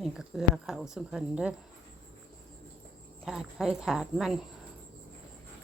นี่ก็เกลือเขาสุเพิ่นเด้อถาดไฟถาดมัน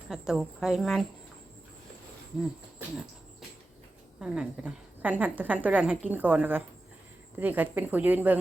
กระตุกไฟมันอืมนั่นนั่นก็ได้คันคันคันตัวนั้นให้กินก่อนแล้วก็ตัวนี้ก็เป็นผู้ยืนเบิง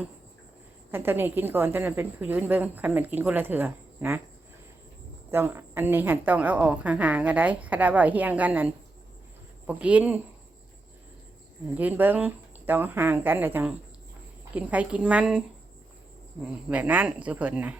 คันตัวนี้กินก่อนตัวนั้นเป็นผู้ยืนเบิงคันมันกินคนละเถื่อนะต้องอันนี้หันต้องเอาออกห่างๆก็ได้คาราบอยเฮียงกันนั่นปกิน ยืนเบิงต้องห่างกันเลยจัง กินไผกินมัน แบบนั้นสุเพิ่นนะ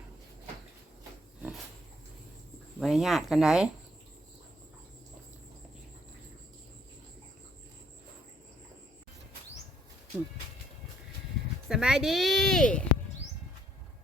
บริญาติกันได้สบายดี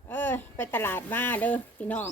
เออไปตลาดมาเด้อพี่น้อง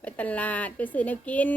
ไปตลาดไปซื้อแนวกิน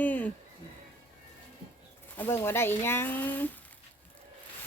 เอาเบิ่งว่าได้อีหยัง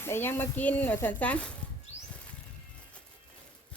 ได้ยังมากินว่าสันสัน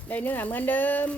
ได้เนื้อเหมือนเดิม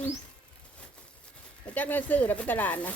ไปจักเนื้อซื้อแล้วไปตลาดนะ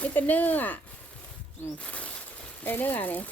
มีแต่เนื้ออืมได้เนื้อนี่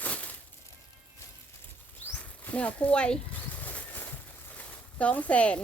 เนื้อควายสองแสน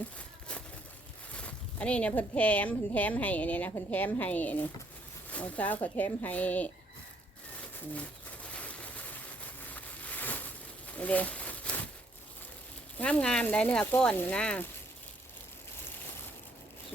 อันนี้เนี่ยเพิ่นแถมเพิ่นแถมให้อันนี้นะเพิ่นแถมให้อันนี้น้องสาเขาแถมให้อืมนี่เด้งามงามๆได้เนื้อก้อนนะ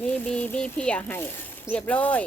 มีบีบีเพียให้ เรียบร้อย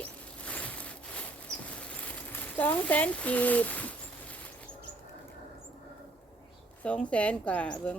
สองแสนกีบสองแสนกว่าเบิ่ง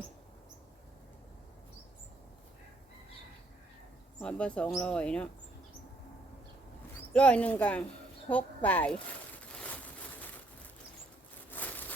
หอดเบอร์สองร้อยเนาะร้อยหนึ่งกันหกป่าย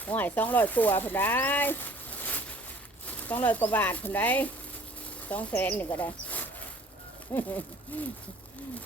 หอยสองร้อยตัวพอได้สองร้อยกว่าบาทคนได้สองแสนหนึ่งก็ได้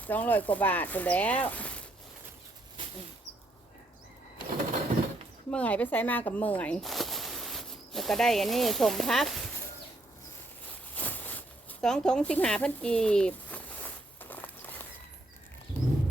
สองร้อยกว่าบาทคนแล้วเมื่อยไปใส่มากับเมื่อย แล้วก็ได้อันนี้สมพักสองทงสิบหาพันกีบ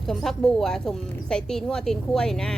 สมพักบัวสมใส่ตีนงัวตีนคุ้ยนะ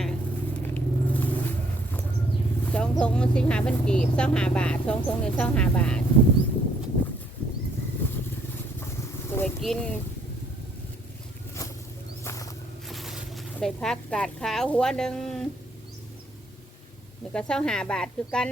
สองทงสิบหาพันกีบเศร้าหาบาทสองทงเนี่ยเศร้าหาบาท สวยกินได้พักกาดขาวหัวหนึ่งนี่ก็เศร้าหาบาทคือกัน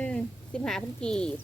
สิบหาพันกีบ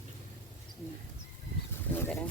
นี่ก็ได้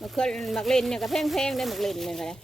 มาเคลื่อนมักเล่นเนี่ยก็แพงๆได้มักเล่นเนี่ยก็ได้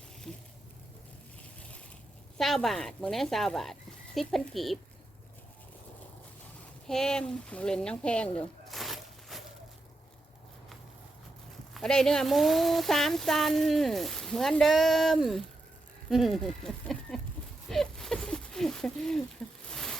เศร้าบาทมื่อนี้เศร้าบาทสิบพันกีบแพงโรงเรียนยังแพงอยู่ ก็ได้เนื้อหมูสามตัน เหมือนเดิม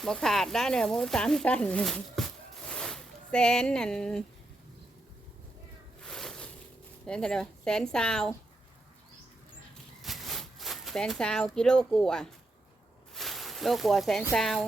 บ่ขาดได้เนื้อหมูสามตันแสนนั่นแสนเท่าไหร่แสนซาวแสนซาวกิโลกัวโลกว่าแสนซาว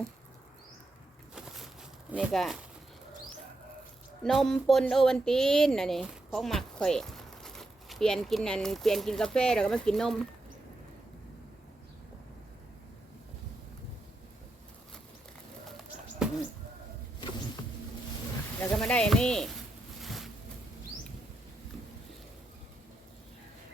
นี่ก็ นมปนโอวันตีนอันนี้ของหมักข่อยเปลี่ยนกินนั่นเปลี่ยนกินกาแฟแล้วก็มากินนมแล้วก็มาได้นนี้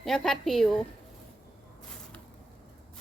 เนี่ยคัดผิว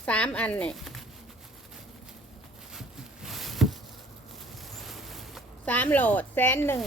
สามอันเนี่ยสามโหลดแสนหนึ่ง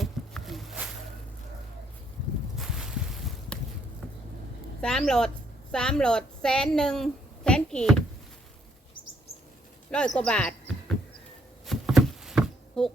สามโหลดสามโหลดแสนหนึ่งแสนกีบร้อยกว่าบาทหก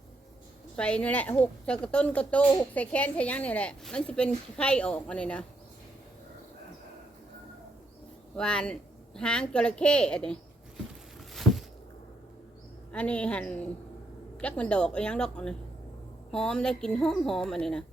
ใส่นี่แหละหกใส่กระต้นกระโตหกใส่แค้นใส่ยังนี่แหละ มันจะเป็นไข่ออกอันนี้นะหวานหางจระเข้อันนี้อันนี้หันจักมันดอกอยังดอกอันนี้หอมได้กินหอมหอมอันนี้นะ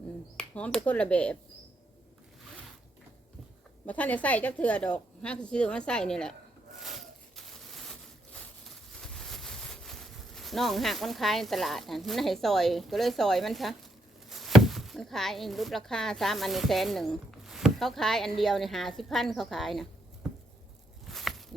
อืม อมเป็นคนละแบบมาท่านได้ใส่จักเถื่อดอกห้าซื้อมาใส่นี่แหละน้องหักมันขายในตลาดนะมันให้ซอยก็เลยซอยมันซะมันขายรูปราคาสามอันนี้แสนหนึ่งเขาขายอันเดียวในหาสิบพันเขาขายนะ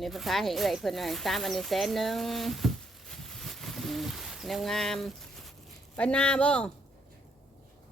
นี่เพิ่นขายให้เอื้อยเพิ่นหน่อยสามอันนี้แสนหนึ่งแนวงามไปนาบ่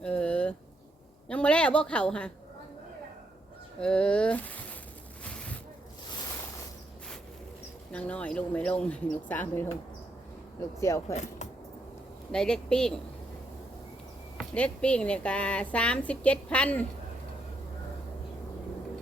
เออ ยังมาแล้วบ่เข่าฮะเออ นางน้อยลูกไม่ลง ลูกสาวไม่ลง ลูกเสี่ยวเพิ่นได้เล็กปิ้ง เล็กปิ้งเนี่ยก็สามสิบเจ็ดพัน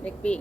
เล็กปิ้ง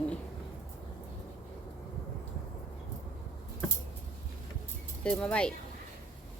ซื้อมาไว้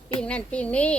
ปิ้งนั่นปิ้งนี่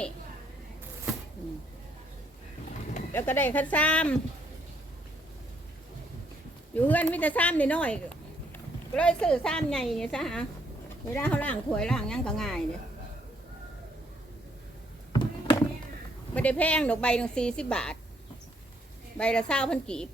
แล้วก็ได้ข้าวซ้ำ อยู่เพื่อนมิแต่ซ้ำนิดหน่อยก็เลยซื้อซ้ำใหญ่เนี่ยซะฮะเวลาเขาล้างถ้วยล้างยังก็ง่ายเนี่ยไม่ได้แพงดอกใบหนึ่งสี่สิบบาท ใบละเศร้าพันกีบ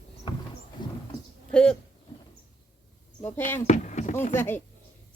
ถึกบ่แพงต้องใส่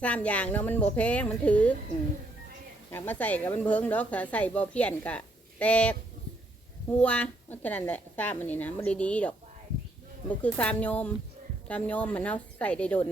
สามอย่างเนาะมันบ่แพงมันถืออืมอยากมาใส่กับมันเพิ่งดอกถ้าใส่บ่เพี้ยนกะแตกหัวมันเท่านั้นแหละซ้ำมันนี่นะมันดีๆดอกมันคือซ้ำโยม ซ้ำโยมมันเอาใส่ได้ดน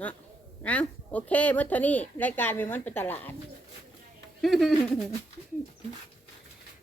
เนาะเอาโอเคเมื่อเท่านี้รายการเป็นมันไปตลาด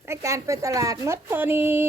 รายการไปตลาดเมื่อเท่านี้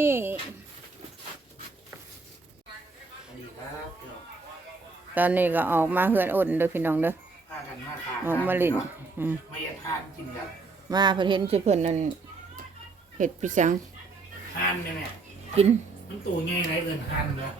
สวัสดีครับพี่น้องตอนนี้ก็ออกมาเฮือนอุ่นเด้อพี่น้องเด้อพากันมาทานออกมาลินอืมมาเย็นทานกินกันมาเพิ่นเห็นชื่อเพิ่นนั่นเห็ดพิสังทานเนี่ยแม่กินมันตัวใหญ่ไรเกินทานเนาะ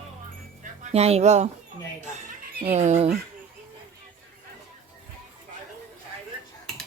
ใหญ่บ่ใหญ่ครับเออ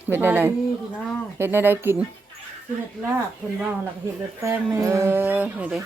เห็ดได้ไดสบายดีพี่น้องเห็ดได้ไดกินสิเฮ็ดลาบเพิ่นเว้าแล้วก็เฮ็ดเลือดแป้งแม่เออเห็ดได้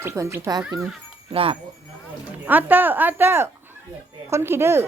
สิเพิ่นสิพากินลาบออเตอร์ออเตอร์คนขี้ดื้อ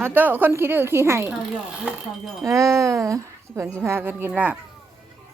ออเตอร์คนขี้ดื้อขี้ให้ข้าวหยอกลูกข้าวหยอกเออสิเพิ่นสิพากันกินลาบ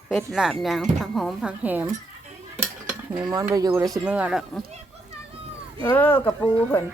เป็ดลาบหยังผักหอมผักแหมนี่มอนไปอยู่เลยสิเมื่อแล้ว เออกระปูเพิ่น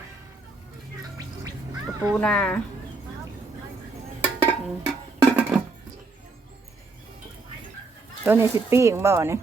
กระปูนาตัวนี้สิปิ้งบ่เนี่ย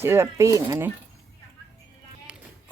เอือปิ้งอันนี้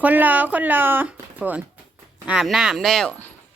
คนรอคนรอเพิ่นอาบน้ำแล้ว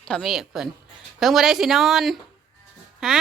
ทำเอกเพิ่นเพิ่งบ่ได้สินอนฮะ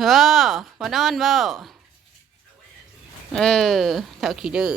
เออพอนอนบ่เออเท่าขี้ดื้อ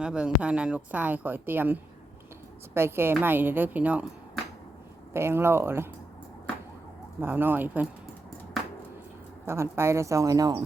มาเบิ่งทางนั้นลูกชายขอยเตรียมสไปแก่ใหม่เด้อพี่น้องแปลงโลเลยบ่าวน้อยเพิ่นพากันไปแล้วสองไอ้น้อง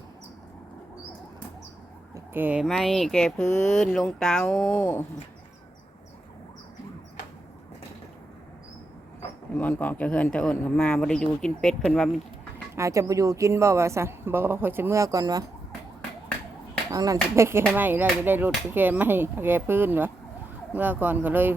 แก่ไม่แก่พื้นลงเตาไอ้มอนกอกจะเฮือนตะอ่นเขามาบริยูกินเป็ดเพิ่นว่าอาจจะบริยูกินบ่ว่าซะบ่ว่าเขาจะเมื่อก่อนวะ ทางนั้นสิไปแก้ไม่แล้วจะได้รุดไปแก้ไม่แก้พื้นวะเมื่อก่อนก็เลย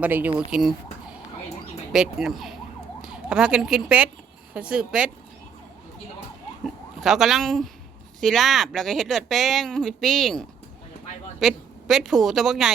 บริยูกินเป็ดน่ะเขาพากันกินเป็ดเขาซื้อเป็ด เขากำลังสิลาบแล้วก็เฮ็ดเลือดแป้งเฮ็ดปิ้ง เป็ดเป็ดผูตัวบักใหญ่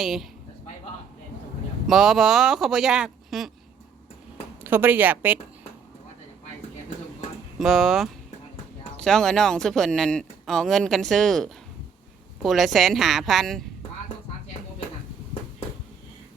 บ่บ่เขาบ่ยากเขาบริอยากเป็ดบอสองเอน้องซื้อเพิ่นนั่นออกเงินกันซื้อ ผู้ละแสนหาพัน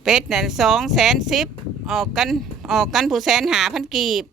เป็ดนั่นสองแสนสิบออกกันออกกันผู้แสนหาพันกีบ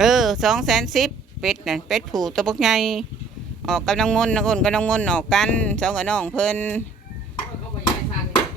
เออสองแสนสิบเป็ดนั่นเป็ดผูตัวบกใหญ่ออกกำลังมนต์นักอนกำลังมนต์ออกกันสองเอน้องเพิ่น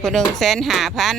ผู้หนึ่งแสนหาพัน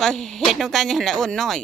ก็เฮ็ดน้ำกันอย่างนั้นแหละอ้นน้อย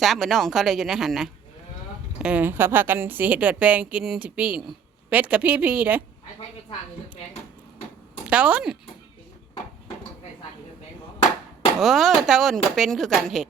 สามบ่น้องเขาเลยอยู่ในหันนะเออเขาพากันสิเฮ็ดเดือดแปลงกินสิปิ้ง เป็ดกับพี่พี่เด้อตาอ้นโอ้ตาอ้นก็เป็นคือกันเห็ด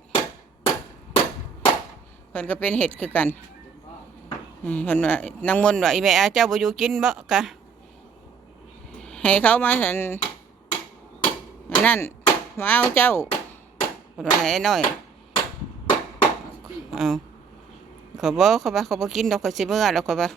เพิ่นก็เป็นเห็ดคือกันเพิ่นว่านางมนต์ว่าอีแม่เจ้าบ่อยู่กินบ่กะให้เขามาสันนั่นมาเอาเจ้าคนว่าให้น้อยเอาเขาบอกเขาว่เขาบอกินดอกเขาสิเมื่อแล้วเขาว่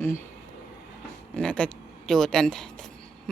นนั่นก็จูดอัน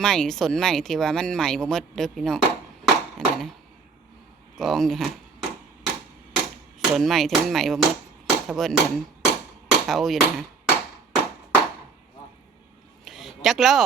ไหม้สนไหม้ที่ว่ามันไหม้บ่หมดเด้อพี่น้องอันนั้นนะกองอยู่ฮะสนไหม้ที่มันไหม้บ่หมดถ้าเบิ้นเพิ่นเขาอยู่นะฮะจักล้อ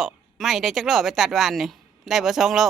ไหม้ได้จักล้อไปตัดวานนี่ได้บ่สองโล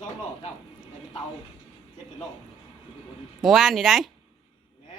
สองโลเจ้าแต่เป็นเตาเจ็ดเป็นโลเมื่อวานนี่ได้แหน่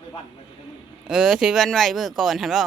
ไปบ้านมาจะได้มือเออสิวันไหวมือก่อนหันบ่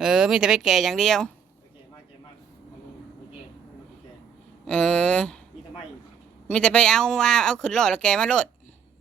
เออ มีแต่ไปแก่อย่างเดียว เออ มีแต่ไปเอามาเอาขึ้นรถแล้วแกมาโลด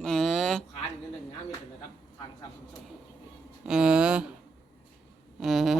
เออเออ เออ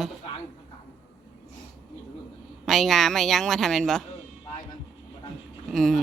ไม่งาไม่ยั้งมาทำเป็นบ่อืม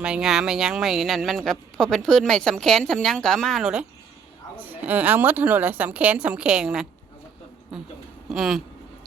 ไม่งาไม่ยั้งไม่นั่นมันก็พอเป็นพืชไม่สำแค้นสำยั้งก็มาโลดเลยเออเอาเมดโลดเลยสำแค้นสำแขงนะ่น อืม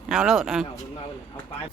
เอาโลดอะเอาเลยอาปลาย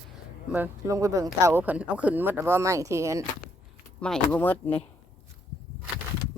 เบิ่งลงไปเบิ่งเตาเพิ่นเอาขึ้นมดแล้วบ่ไหม้ทีอันไหม้บ่มดนี่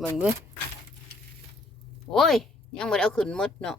เบิ่งด้วยโอ้ยยังบ่ได้เอาขึ้นมดเนาะ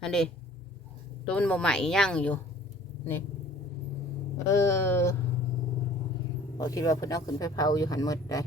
อันนี้ตัวมันบ่ไหม้ยังอยู่นี่เออพอคิดว่าเพิ่นเอาขึ้นไปเผาอยู่หันมดได้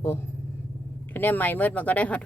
โอ้คะแนนใหม่มดมันก็ได้ฮอด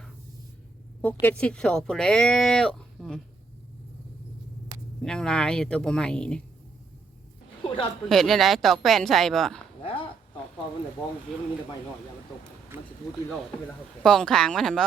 หกเจ็ดสิบสองพู้นแล้ว อืมยังลายอยู่ตัวบ่ใหม่นี่ผู้ดับเห็ดได้ไรตอกแป้นใส่บ่แล้วตอกพอมันแต่บองเสียมันมีแต่ไม้น้อยอย่ามันตกมันสิทูที่รอดที่เวลาเขาแก่ปองคางมันหันบ่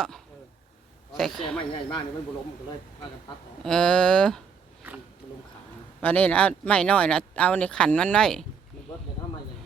ใส่ใส่แก่ไม้ใหญ่มากนี่มันบ่ล้มก็เลยพากันตัดออกเออมันล้มขาวันนี้เอาไม่น้อยแล้วเอาในขันมันไว้มันเบิดเลยถ้าไม้ใหญ่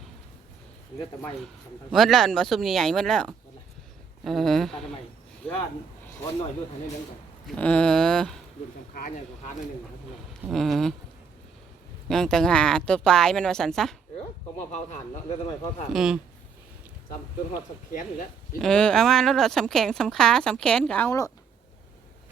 มันเหลือแต่ไม้สำคัญเมื่อแล้วอันบ่ซุ่มใหญ่ๆเมื่อแล้วเออตัดทำไมเหลือก้อนน้อยเลือดทางนี้นึงก่อน เออรุ่นสำคัญใหญ่กว่าขาหน่อยหนึงนะครับเออยังต่างหาตัวปลายมันว่าสันซะเออต้องมาเผาถ่านเนาะเลือดทำไมเผาถ่านอืมซ้ำจนหอดสับแขนอยู่แล้วเออเอามาแล้วเราสำแข็งสำคาสำแขนก็เอาโลด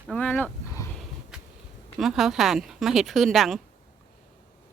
เอามาโลดมาเผาถ่าน มาเห็ดพื้นดัง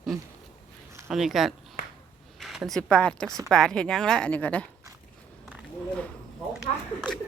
อืมอันนี้ก็เป็นสิปาดจักสิปาดเห็นยังละอันนี้ก็ได้อ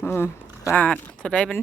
อืมปาดสุดได้เป็น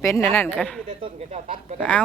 เป็นนั่นนั่นก็กับเจ้าตัดบ่ก็เอา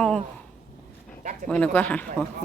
มือนึกว่าหา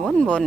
วนบน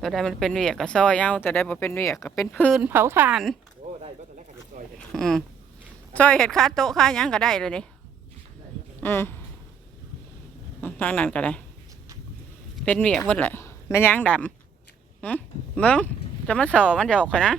ตัวใดมันเป็นเวียกก็ซอยเอาตัวใดบ่เป็นเวียกก็เป็นพื้นเผาถ่านอืมซอยเห็ดค่าโต๊ะค่ายังก็ได้เลยนี่อืมทางนั้นก็ได้ เป็นเวียกหมดเลยม่นยังดำหืมเบิ้งจะมาสอมันจะออกขนะ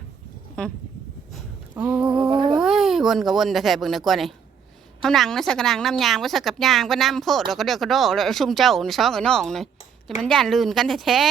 อืมโอ้ยวนกับวนแต่แท้เบิ่งน่อยกว่านี่ เขานั่งนะสักกะนังน้ำยางก็สักกับยางก็น้ำโพดแล้วก็เดียวก็โดดแล้วซุ่มเจ้านี่สองไอ้น้องนี่จะมันย่านลื่นกันแท้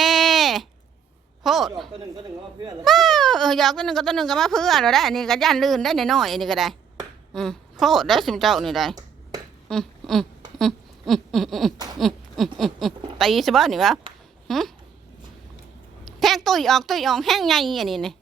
ๆโพดหยอกตัวหนึ่งตัวหนึ่งเอาเพื่อนเลยเออเออหยอกตัวหนึ่งกับตัวหนึ่งก็มาเพื่อเราได้อันนี้ก็ย่านลื่นได้น้อยๆอันนี้ก็ได้ อืมโคตรได้สิมเจ้านี่ได้อืมอืมอืมอืมอืมอืมอืมอืมอืมตีสิบ่นี่วะหึแทงตุ้ยออกตุ้ยออกแห้งไงอันนี้นี่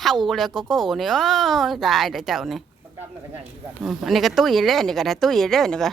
เท่าเลยโกโก้นี่โอ้ยตายเด้อเจ้านี่ มันดำน่าจะง่ายอยู่กันอืมอันนี้ก็ตุ้ยเล่นนี่ก็ได้ตุ้ยเล่นนี่ก็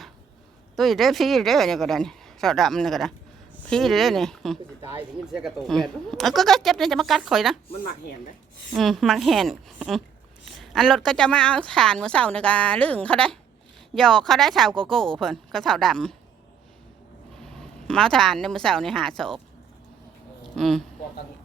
ตุ้ยเล่นพี่เล่นนี่ก็ได้นี่สอดดำนี่ก็ได้พี่เล่นนี่อืมก็สิตายถึงยินเสียงกระโตกอืแม่มนแล้วก็ก็เจ็บนี่จะมากัดข่อยนะ มันหมักแหนได้อืมมักแห่นอืมอันรถก็จะมาเอาถ่านมือเสานี่ก็ลึงเขาได้หยอกเขาได้ชาวโกโก้เพิ่นก็ชาวดำมาเอาถ่านในมือเสานี่หาศพอืมพวกกันขายด่านนะ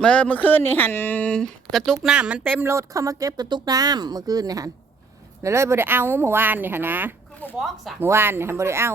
เมื่อเมื่อคืนนี่หันกระตุกน้ำมันเต็มรถเข้ามาเก็บกระตุกน้ำเมื่อคืนนี่หันแล้วเลยบ่ได้เอาเมื่อวานนี่หันนะคือบ่บอกสักเมื่อวานนี่หันบ่ได้เอา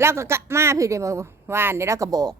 แล้วก็กะมาพี่เดียวเมื่อวานนี่แล้วก็บอก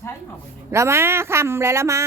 ใช่เหรอบ่ยิงเรามาคำแล้วเรามา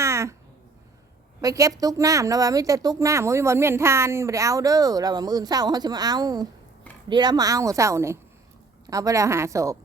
ไปเก็บตุกน้ำเราว่ามีแต่ตุกน้ำมันมีบอลเมียนทานไปเอาเด้อเราว่ามืออื่นเศร้าเขาจะมาเอา ดีแล้วมาเอาหัวเศร้านี่เอาไปแล้วหาศพ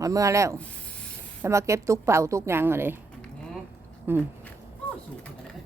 มันเมื่อแล้วแล้วมาเก็บตุกเป่าตุกหยังอะไรอืมอืมโอ้ย สูบกันเลย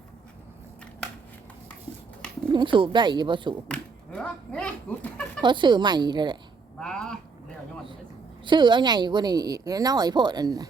ยังสูบได้อยี่บ่สูบเออเนี่ยสูบเพราะซื้อใหม่เลยแหละบ้าแล้วย้อนได้สิซื้อเอาใหญ่กว่านี้อีกน้อยโพดอันน่ะ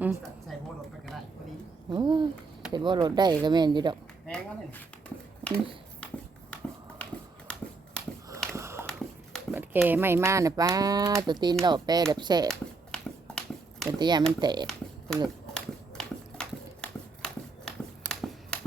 อืมใส่โบนรถไปก็ได้พอดีโอ้ยเป็นว่ารถได้ก็แม่นดีดอกแพงวะเนี่ยบัดแกไม่มาน่ะป้าตัวตีนหล่อแปรแบบแสบเป็นตัวอย่างมันแตกผลึก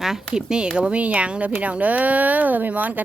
นะคลิปนี้ก็บ่มีหยังเด้อพี่น้องเด้อไม่มอนก็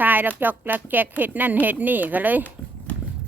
ถ่ายลักจอกลักแกกเห็ดนั่นเห็ดนี่ก็เลย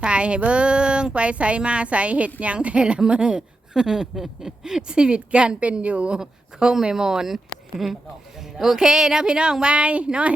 ถ่ายให้เบิ้งไปใส่มาใส่เห็ดยังแต่ละมือชีวิตการเป็นอยู่ของไม่มอนโอเคนะพี่น้องบายน้อย